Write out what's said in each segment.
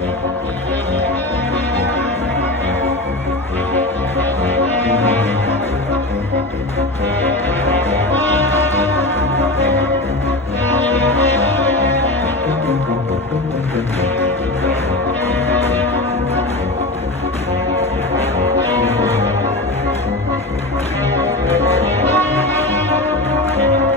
uh,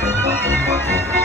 Música